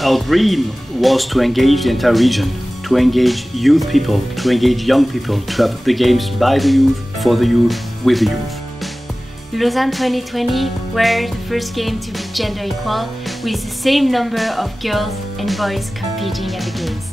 Our dream was to engage the entire region, to engage youth people, to engage young people, to have the games by the youth, for the youth, with the youth. Lausanne 2020 were the first game to be gender equal with the same number of girls and boys competing at the games.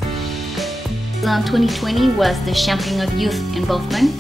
Lausanne 2020 was the champion of youth involvement.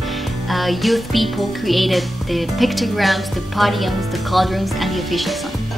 Uh, youth people created the pictograms, the podiums, the cauldrons and the official song.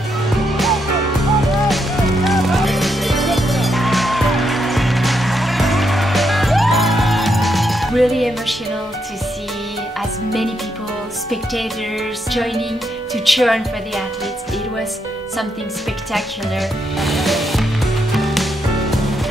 As many people, spectators joining to cheer on for the athletes. It was something spectacular.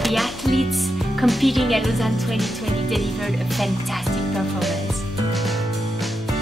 The athletes competing at Lausanne 2020 delivered a fantastic performance.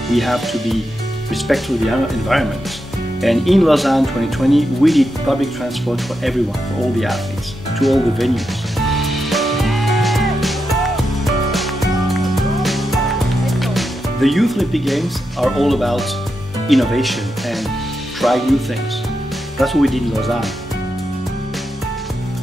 We have to be respectful of the environment. And in Lausanne 2020, we did public transport for everyone, for all the athletes, to all the venues. The Youth Olympic Games are all about innovation and trying new things. That's what we did in Lausanne.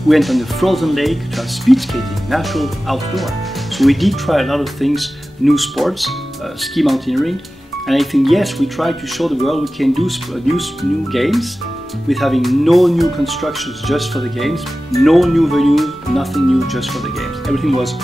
We went on the frozen lake to have speed skating, natural outdoor. So we did try a lot of things, new sports, uh, ski mountaineering, and I think yes, we tried to show the world we can do new, new games with having no new constructions just for the games, no new venues, nothing new just for the games. Everything was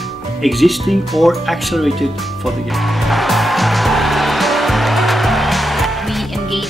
existing or accelerated for the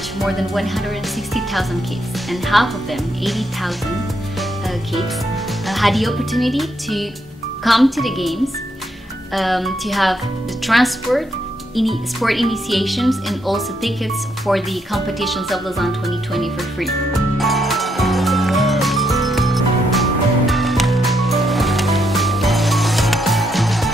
games. more than 160,000 kids, and half of them, 80,000 uh, kids, uh, had the opportunity to come to the games, um, to have the transport, sport initiations, and also tickets for the competitions of Lausanne 2020 for free.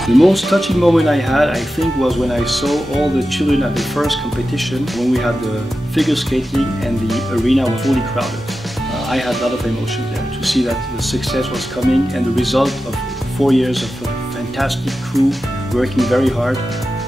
The most touching moment I had, I think, was when I saw all the children at the first competition, when we had the figure skating and the arena was fully crowded. Uh, I had a lot of emotion there to see that the success was coming and the result of four years of a fantastic crew working very hard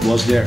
was there.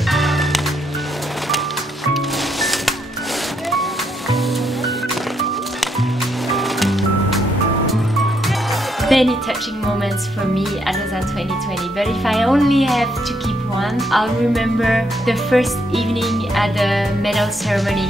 Many touching moments for me at Lausanne 2020 but if I only have to keep one I'll remember the first evening at the medal ceremony.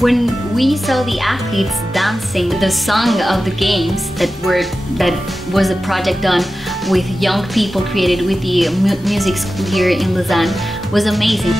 When we saw the athletes dancing the song of the games that were that was a project done with young people created with the music school here in Lausanne was amazing.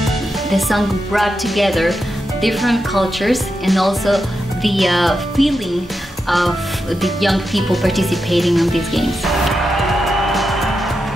The song brought together different cultures and also the uh, feeling of the young people participating in these games.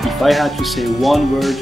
If I had to say one word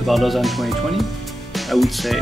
about Lausanne 2020, I would say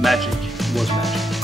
magic was magic.